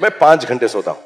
मैं पाँच घंटे सोता हूँ।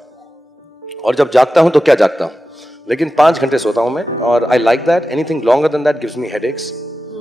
और जब जागता हूँ तो क्या जागता हूँ? लेकिन पाँच घंटे सोता हूँ मैं, और I like that anything longer than that gives me headaches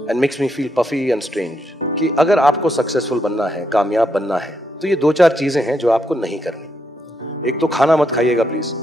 and makes me feel puffy and strange कि अगर आपको सक्सेसफुल बनना है, कामयाब बनना है तो ये दो चार चीज़ें हैं जो आपको नहीं करनी। एक तो खाना मत खाइएगा प्लीज़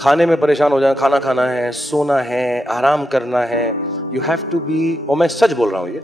खाने में परेशान हो जाए खाना खाना है, सोना है, आराम करना है। यू हैव टू बी और मैं सच बोल रहा हूँ ये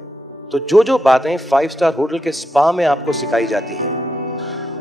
तो जो जो बातें फाइव स्टार होटल के स्पा में आपको सिखाई जाती हैं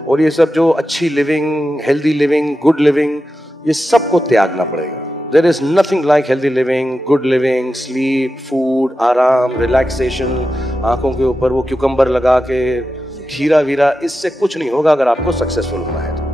और ये सब जो अच्छी living healthy living good living ये सबको त्यागना पड़ेगा। There is nothing like healthy living good living sleep food आराम रिलैक्सेशन आँखों के ऊपर वो क्यूकम्बर लगा के, खीरा वीरा, इससे कुछ नहीं होगा अगर आपको सक्सेसफुल होना है। तो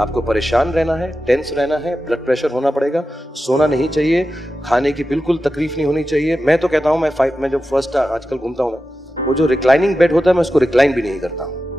आपको परेशान रहना है टेंस रहना है ब्लड प्रेशर होना पड़ेगा, सोना नहीं चाहिए, खाने की बिल्कुल तकलीफ़ नहीं होनी चाहिए। मैं तो कहता हूँ, मैं फाइव मैं जो फ़र्स्ट आजकल घूमता हूँ वो जो रिक्लाइनिंग बेड होता है, मैं उसको रिक्लाइन भी नहीं करता हूँ।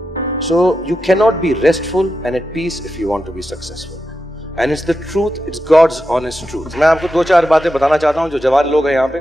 You can not be restful and at peace if you want to be successful and it's the truth it's god's honest truth मैं आपको दो चार बातें बताना चाहता हूँ जो जवान लोग हैं यहाँ पे,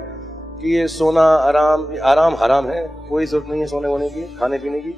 कि ये सोना आराम आराम हराम है, कोई ज़रूरत नहीं है सोने वोने की, खाने पीने की।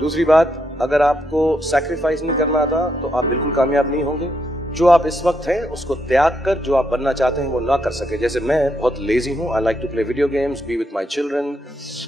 दूसरी बात, अगर आपको सैक्रिफाइस नहीं करना आता तो आप बिल्कुल कामयाब नहीं होंगे। जो आप इस वक्त हैं, उसको त्याग कर, जो आप बनना चाहते हैं, वो ना कर सके। जैसे मैं बहुत लेजी हूँ I like to play video games be with my children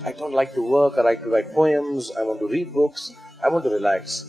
I don't like to work I like to write poems I want to read books I want to relax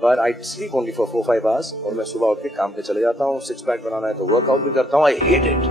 but I sleep only for four five hours और मैं सुबह उठ के काम पे चले जाता हूँ सिक्स पैक बनाना है तो वर्कआउट भी करता हूँ I hate it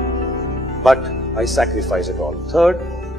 but I sacrifice it all third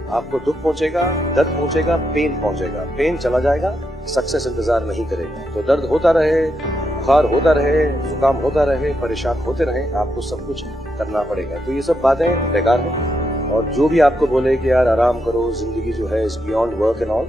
आपको दुख पहुंचेगा, दर्द पहुंचेगा पेन पहुंचेगा। पेन चला जाएगा सक्सेस इंतज़ार नहीं करेगा। तो दर्द होता रहे, बुखार होता रहे, जुकाम होता रहे, परेशान होते रहे, आपको सब कुछ करना पड़ेगा। तो ये सब बातें बेकार है, और जो भी आपको बोले कि यार आराम करो, ज़िंदगी जो है is beyond work and all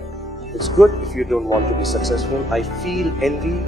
It's good if you don't want to be successful. I feel envy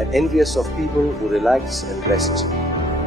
and envious of people who relax and rest.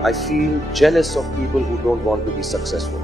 I feel jealous of people who don't want to be successful.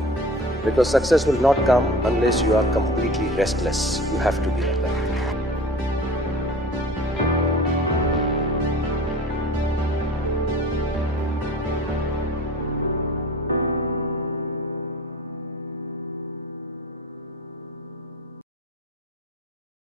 Because success will not come unless you are completely restless. You have to be like that.